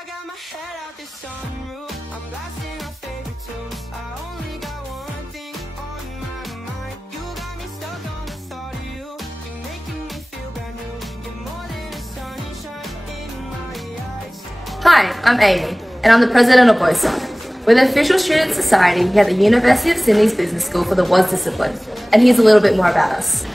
I got my head out the sunroof. I'm blasting our favorite tunes. I only got one thing on my mind. You got me stuck on the thought of you. You're making me feel brand new. You're more than a sunshine in my eyes. Hi, I'm Amy, and I'm the president of WOSOC. We're the official student society here at the University of Sydney's Business School for the WOS discipline. And here's a little bit more about us.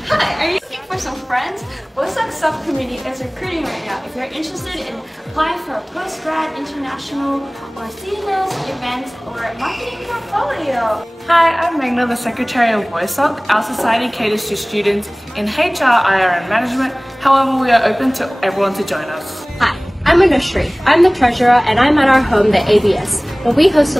Hi, are you looking for some friends? WOSOC Subcommittee is recruiting right now. If you're interested in applying for a postgrad, international, or CNS event or marketing portfolio. Hi, I'm Magna, the Secretary of WOSOC. Our society caters to students in HR, IR and management. However, we are open to everyone to join us. Hi, I'm Anushree. I'm the treasurer and I'm at our home, the ABS, where we host a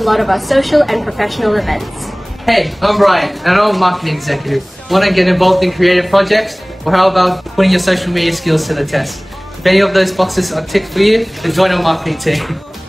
lot of our social and professional events. Hey, I'm Brian, and I'm a marketing executive. Want to get involved in creative projects? Or how about putting your social media skills to the test? If any of those boxes are ticked for you, then join our marketing team.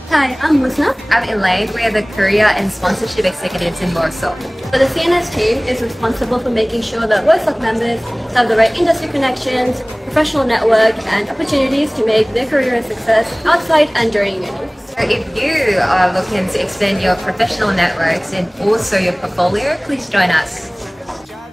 Hi, I'm Musna. I'm Elaine. We are the career and sponsorship executives in WOSOC. So the CNS team is responsible for making sure that WOSOC members have the right industry connections, professional network, and opportunities to make their career a success outside and during uni. So if you are looking to expand your professional networks and also your portfolio, please join us.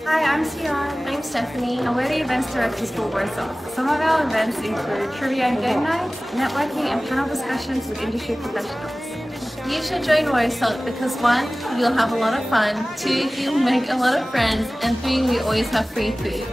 Hi, I'm Sion. I'm Stephanie, and we're the events directors for WOSOC. Some of our events include trivia and game nights, networking and panel discussions with industry professionals. You should join WOSOC because one, you'll have a lot of fun, two, you'll make a lot of friends, and three, we always have free food.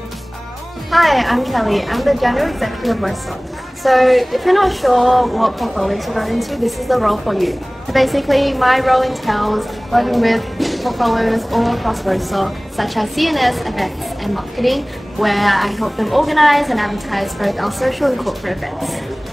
Hi, I'm Kelly. I'm the General Executive of WOSOC. So if you're not sure what portfolios to run into, this is the role for you. Basically, my role entails working with portfolios all across WOSOC, such as CNS, events, and marketing, where I help them organize and advertise both our social and corporate events.